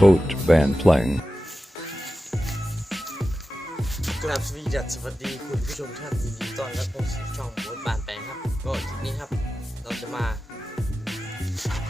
boat band playing. กราบสวัสดีคุณผู้ชมท่านยินดีต้อนรับเข้าสู่ช่องรถบานแปลงครับ ก็คลิปนี้ครับ เราจะมา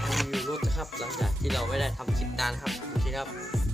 รีวิวรถนะครับหลังจากที่เราไม่ได้ทำคลิปนานครับโอเคครับ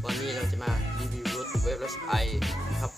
วันนี้เราจะมารีวิวรถเวฟรถไอครับ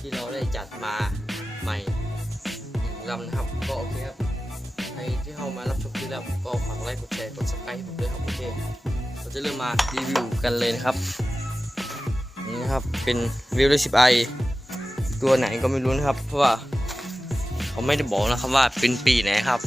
ที่เราได้จัดมาใหม่ลำนะครับ ก็โอเคครับใครที่เข้ามารับชมคลิปแล้วก็ฝากไลค์กดแชร์กด subscribe ผมด้วยครับโอเค เราจะเริ่มมารีวิวกันเลยนะครับนี่นะครับเป็นเวฟรถไอตัวไหนก็ไม่รู้นะครับ เพราะว่าเขาไม่ได้บอกนะครับว่าเป็นปีไหนครับ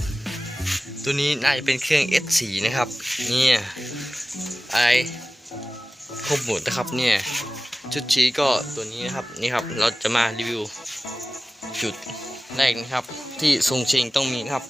ตัวนี้น่าจะเป็นเครื่อง S4 นะครับเนี่ยอะไรครบหมดนะครับเนี่ยชุดชี้ก็ตัวนี้นะครับนี่ครับเราจะมารีวิวจุดแรกนะครับ ที่ทรงเชงต้องมีนะครับ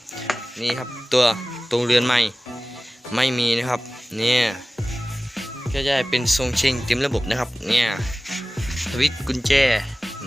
นี่ครับตัวตรงเรือนไม่ไม่มีนะครับ เนี่ย ก็จะเป็นทรงเชงเต็มระบบนะครับ เนี่ยสวิตกุญแจ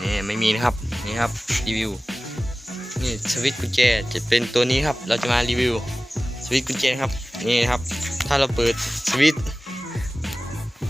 นี่ไม่มีนะครับนี่ครับรีวิวนี่สวิตกุญแจจะเป็นตัวนี้ครับ เราจะมารีวิวสวิตกุญแจครับนี่ครับ ถ้าเราเปิดสวิต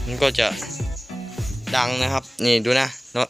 มันก็จะดังนะครับนี่ดูนะเนาะ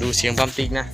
ดูเสียงปั๊มติ๊กนะ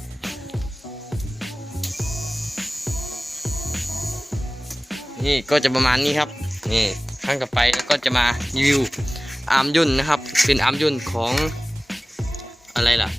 นี่ก็จะประมาณนี้ครับนี่ครั้งต่อไปแล้วก็จะมารีวิว อาร์มยุ่นนะครับ เป็นอาร์มยุ่นของอะไรล่ะ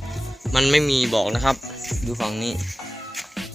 มันไม่มีบอกนะครับ ดูฝั่งนี้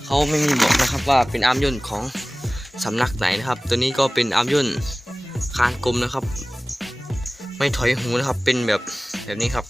เขาไม่มีบอกนะครับว่าเป็นอาร์มย่นของสำนักไหนนะครับ ตัวนี้ก็เป็นอาร์มย่นคานกลมนะครับ ไม่ถอยหูนะครับ เป็นแบบแบบนี้ครับ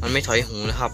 มันไม่ถอยหูนะครับ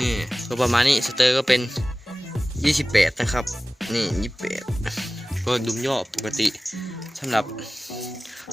นี่ก็ประมาณนี้สเตอร์ก็เป็น 28 นะครับ นี่ 28 ก็ดุมย่อปกติสำหรับ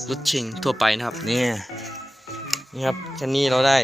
รถชิงทั่วไปนะครับนี่นี่ครับคันนี้เราได้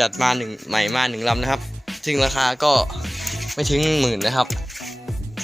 จัดมาหนึ่งใหม่มาหนึ่งลำนะครับ ซึ่งราคาก็ไม่ถึงหมื่นนะครับ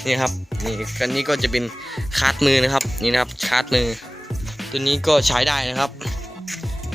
นี่ครับนี่กันนี้ก็จะเป็นคาร์ดมือนะครับนี่นะครับคาร์ดมือ ตัวนี้ก็ใช้ได้นะครับ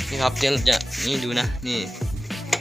นี่ครับเดี๋ยวจะนี่ดูนะนี่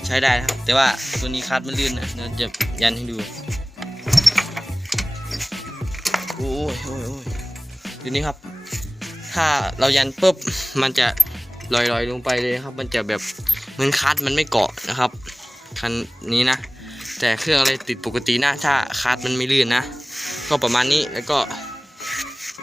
ใช้ได้นะครับ แต่ว่าตัวนี้คาร์ดมันลื่นนะเราจะยันให้ดูโอ้ยโอ้ยโอ้ยดูนี่ครับ ถ้าเรายันปุ๊บมันจะลอยๆลงไปเลยครับ มันจะแบบเหมือนคัสมันไม่เกาะนะครับคันนี้นะ แต่เครื่องอะไรติดปกตินะถ้าคัสมันไม่ลื่นนะ ก็ประมาณนี้แล้วก็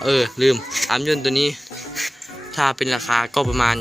เออลืมอาร์มยนต์ตัวนี้ ถ้าเป็นราคาก็ประมาณ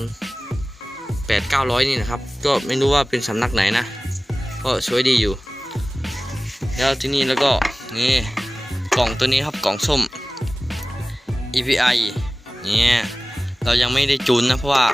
8 9 0 0นี่นะครับ ก็ไม่รู้ว่าเป็นสำนักไหนนะ ก็ช่วยดีอยู่ แล้วที่นี่แล้วก็นี่กล่องตัวนี้ครับกล่องส้ม EPI เนี่ยเรายังไม่ได้จูนนะเพราะว่า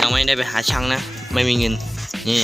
ยังไม่ได้ไปหาช่างนะ ไม่มีเงินนี่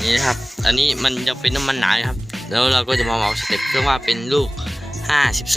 นี่นะครับ อันนี้มันจะเป็นน้ำมันหนาครับ แล้วเราก็จะมาเหมาสเต็ปเพื่อว่าเป็นลูก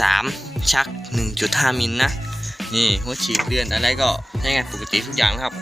53 ชัก 1.5 มิลนะนี่หัวฉีดเลื่อนอะไรก็ใช้งานปกติทุกอย่างนะครับ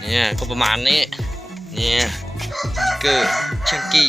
เนี่ยก็ประมาณนี้ เนี่ยเกอร์ชังกี้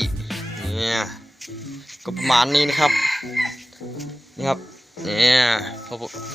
เนี่ยก็ประมาณนี้นะครับนี่ครับ เนี่ย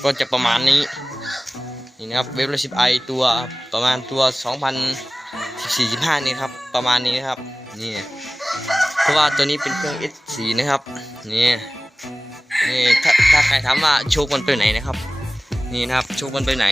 ก็จะประมาณนี้นี่นะครับเว็บละสิบไอตัวประมาณตัว2,045นี่ครับประมาณนี้นะครับนี่เพราะว่าตัวนี้เป็นเครื่อง S4 นะครับนี่นี่ถ้าถ้าใครถามว่าโชคมันไปไหนนะครับ นี่นะครับโชคมันไปไหน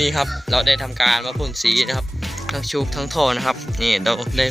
นี่ครับเราได้ทำการมาพ่นสีนะครับ ทั้งโชคทั้งท่อนะครับนี่เราได้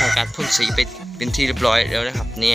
ทำการพ่นสีไปเป็นที่เรียบร้อยแล้วนะครับนี่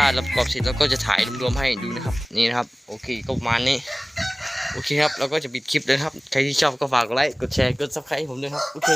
ถ้าเราประกอบเสร็จเราก็จะถ่ายรวมๆให้ดูนะครับ นี่นะครับ โอเคก็ประมาณนี้ โอเคครับเราก็จะปิดคลิปเลยนะครับ ใครที่ชอบก็ฝากกดไลค์ กดแชร์ กดซับสไครต์ผมด้วยครับ โอเค